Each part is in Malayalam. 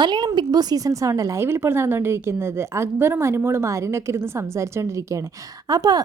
മലയാളം ബിഗ് ബോസ് സീസൺ സെവന്റെ ലൈവിൽ ഇപ്പോൾ നടന്നുകൊണ്ടിരിക്കുന്നത് അക്ബറും അനുമോളും ആര്യനൊക്കെ ഇരുന്ന് സംസാരിച്ചുകൊണ്ടിരിക്കുകയാണ്. അപ്പോൾ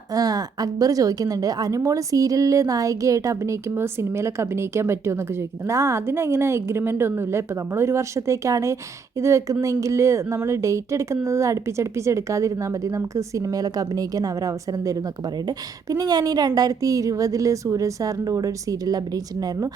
അക്ബർ ചോദിക്കുന്നുണ്ട് അനുമോൾ സീരിയലിൽ നായികയായിട്ട് അഭിനയിക്കുമ്പോൾ സിനിമയിലൊക്കെ അഭിനയിക്കാൻ പറ്റുമോ എന്നൊക്കെ ചോദിക്കുന്നുണ്ട്. ആ അതിനങ്ങനെ എഗ്രിമെന്റ് ഒന്നുമില്ല. ഇപ്പോൾ നമ്മൾ ഒരു വർഷത്തേക്കാണ് ഇത് വെക്കുന്നതെങ്കിൽ നമ്മൾ ഡേറ്റ് എടുക്കുന്നത് അടുപ്പിച്ചടുപ്പിച്ച് എടുക്കാതിരുന്നാൽ മതി. നമുക്ക് സിനിമയിലൊക്കെ അഭിനയിക്കാൻ അവർ അവസരം തരും എന്നൊക്കെ പറയുന്നുണ്ട്. പിന്നെ ഞാൻ ഈ രണ്ടായിരത്തി ഇരുപതിൽ സൂരജ് സാറിന്റെ കൂടെ ഒരു സീരിയലിൽ അഭിനയിച്ചിട്ടുണ്ടായിരുന്നു.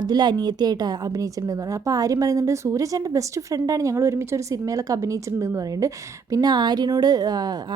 അതിൽ അനിയത്തിയായിട്ട് അഭിനയിച്ചിട്ടുണ്ടെന്ന് പറഞ്ഞു. അപ്പോൾ ആര്യം പറയുന്നുണ്ട് സൂരജ് എന്റെ ബെസ്റ്റ് ഫ്രണ്ടാണ്. ഞങ്ങൾ ഒരുമിച്ച് ഒരു സിനിമയിലൊക്കെ അഭിനയിച്ചിട്ടുണ്ടെന്ന് പറയുന്നുണ്ട്. പിന്നെ ആര്യനോട്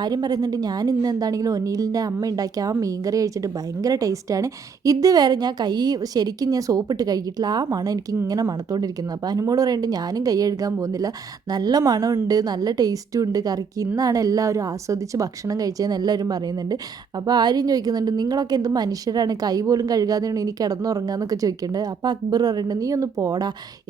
ആര്യം പറയുന്നുണ്ട് ഞാൻ ഇന്ന് എന്താണെങ്കിലും ഒനീലിന്റെ അമ്മ ഉണ്ടാക്കിയ ആ മീൻ കറി കഴിച്ചിട്ട് ഭയങ്കര ടേസ്റ്റാണ്. ഇതുവരെ ഞാൻ കൈ ശരിക്കും ഞാൻ സോപ്പിട്ട് കഴിക്കിട്ടില്ല ആ മണം എനിക്ക് ഇങ്ങനെ മണത്തോണ്ടിരിക്കുന്നത് അപ്പോൾ അനുമോട് പറയുന്നുണ്ട് ഞാനും കൈ കഴുകാൻ പോകുന്നില്ല. നല്ല മണമുണ്ട് നല്ല ടേസ്റ്റും ഉണ്ട്. കറിക്ക് ഇന്നാണ് എല്ലാവരും ആസ്വദിച്ച് ഭക്ഷണം കഴിച്ചതെന്ന് എല്ലാവരും പറയുന്നുണ്ട്. അപ്പോൾ ആര്യം ചോദിക്കുന്നുണ്ട് നിങ്ങളൊക്കെ എന്ത് മനുഷ്യരാണ്? കൈ പോലും കഴുകാതെ ഇനി കിടന്നുറങ്ങാന്നൊക്കെ ചോദിക്കുന്നുണ്ട്. അപ്പോൾ അക്ബർ പറയുന്നുണ്ട് നീ ഒന്ന് പോടാ.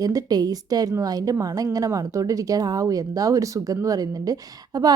എന്ത് ടേസ്റ്റായിരുന്നു അതിന്റെ മണം ഇങ്ങനെ മണത്തോണ്ടിരിക്കാൻ ആവും എന്താ ഒരു സുഖം എന്ന് പറയുന്നുണ്ട്. അപ്പോൾ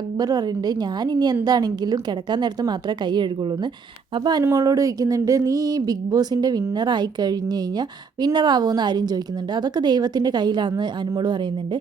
അക്ബർ പറയുന്നുണ്ട് ഞാൻ ഇനി എന്താണെങ്കിലും കിടക്കാൻ നേരത്ത് മാത്രമേ കൈ കഴുകുള്ളൂ എന്ന്. അപ്പോൾ അനുമോളോട് ചോദിക്കുന്നുണ്ട് നീ ഈ ബിഗ് ബോസിന്റെ വിന്നറായി കഴിഞ്ഞ് കഴിഞ്ഞാൽ വിന്നറാവുമെന്ന് ആരും ചോദിക്കുന്നുണ്ട്. അതൊക്കെ ദൈവത്തിന്റെ കയ്യിലാണെന്ന് അനുമോൾ പറയുന്നുണ്ട്.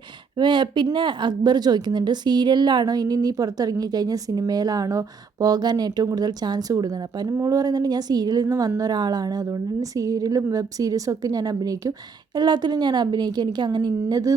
പിന്നെ അക്ബർ ചോദിക്കുന്നുണ്ട് സീരിയലിലാണോ? ഇനി നീ പുറത്തിറങ്ങി കഴിഞ്ഞാൽ സിനിമയിലാണോ പോകാൻ ഏറ്റവും കൂടുതൽ ചാൻസ് കൊടുക്കുന്നത് അപ്പോൾ അനുമോൾ പറയുന്നുണ്ട് ഞാൻ സീരിയലിൽ നിന്ന് വന്ന ഒരാളാണ്. അതുകൊണ്ട് തന്നെ സീരിയലും വെബ് സീരീസും ഒക്കെ ഞാൻ അഭിനയിക്കും. എല്ലാത്തിലും ഞാൻ അഭിനയിക്കും. എനിക്ക് അങ്ങനെ ഇന്നത്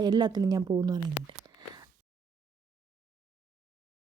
എല്ലാത്തിനും ഞാൻ പോകുമെന്ന് പറയുന്നുണ്ട്.